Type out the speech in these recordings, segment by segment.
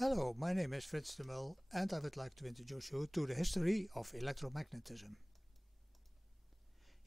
Hello, my name is Fritz de Mul and I would like to introduce you to the history of electromagnetism.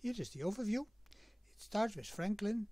Here is the overview. It starts with Franklin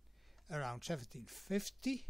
around 1750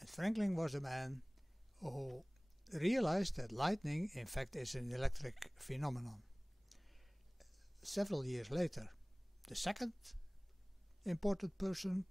and Franklin was a man who realized that lightning in fact is an electric phenomenon. Several years later, the second important person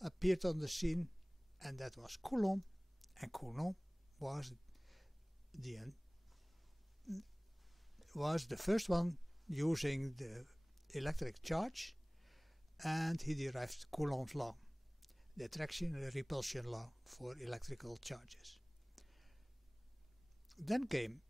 appeared on the scene and that was Coulomb and Coulomb was the was the first one using the electric charge and he derived Coulomb's law, the attraction and repulsion law for electrical charges. Then came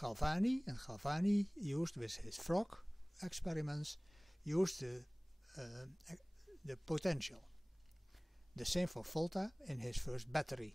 Galvani and Galvani used with his frog experiments used the, uh, the potential. The same for Volta in his first battery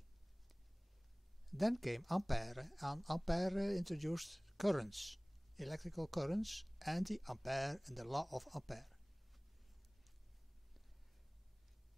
then came Ampere, and Ampere introduced currents, electrical currents, anti-Ampere and the law of Ampere.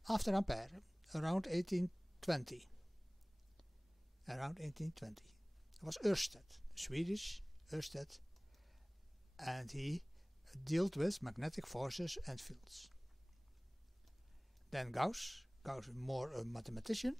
After Ampere, around 1820, around 1820, was Ørsted, Swedish Ørsted, and he dealt with magnetic forces and fields. Then Gauss, Gauss more a mathematician,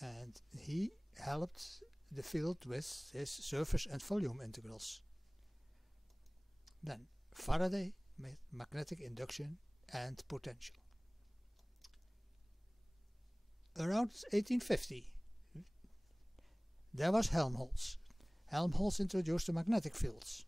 and he helped the field with his surface and volume integrals. Then Faraday made magnetic induction and potential. Around 1850 there was Helmholtz. Helmholtz introduced the magnetic fields.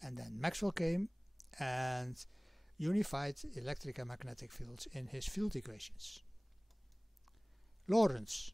And then Maxwell came and unified electric and magnetic fields in his field equations. Lorentz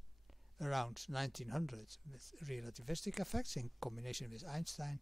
around 1900 with relativistic effects in combination with Einstein.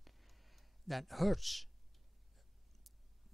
Then Hertz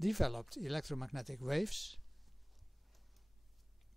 developed electromagnetic waves.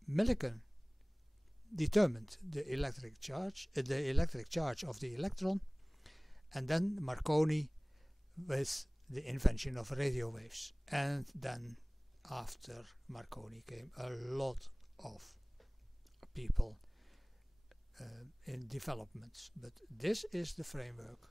Millikan determined the electric charge, uh, the electric charge of the electron, and then Marconi with the invention of radio waves. And then after Marconi came a lot of people developments. But this is the framework.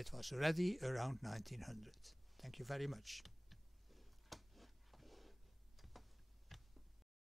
It was ready around 1900. Thank you very much.